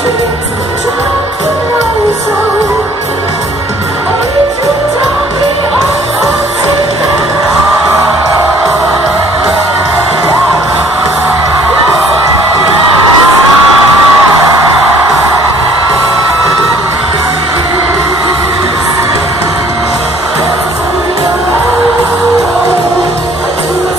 去。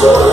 So